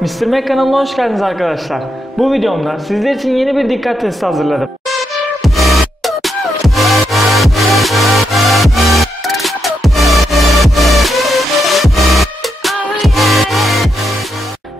Mr. Mac kanalına hoş geldiniz arkadaşlar. Bu videomda sizler için yeni bir dikkat testi hazırladım.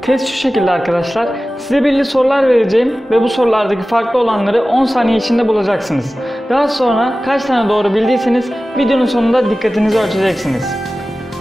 Test şu şekilde arkadaşlar. Size belli sorular vereceğim ve bu sorulardaki farklı olanları 10 saniye içinde bulacaksınız. Daha sonra kaç tane doğru bildiyseniz videonun sonunda dikkatinizi ölçeceksiniz.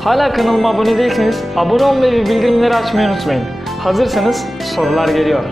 Hala kanalıma abone değilseniz abone olmayı ve bildirimleri açmayı unutmayın. Hazırsanız sorular geliyor.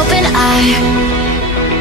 Open eye,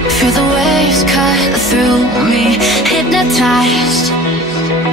feel the waves cut through me. Hypnotized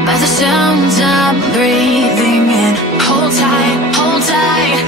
by the sounds I'm breathing in. Hold tight, hold tight,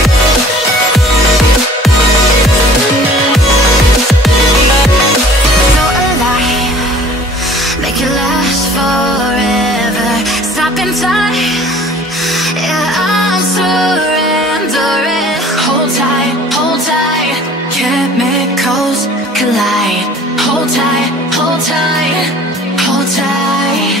Hold tight, hold tight, hold tight.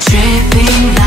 Dripping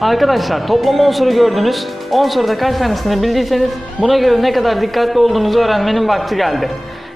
Arkadaşlar toplam 10 soru gördünüz. 10 soruda kaç tanesini bildiyseniz buna göre ne kadar dikkatli olduğunuzu öğrenmenin vakti geldi.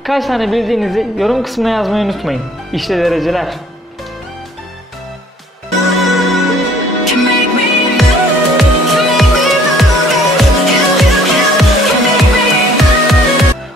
Kaç tane bildiğinizi yorum kısmına yazmayı unutmayın. İşte dereceler.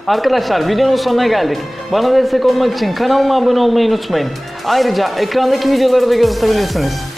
Arkadaşlar videonun sonuna geldik. Bana destek olmak için kanalıma abone olmayı unutmayın. Ayrıca ekrandaki videoları da göz atabilirsiniz.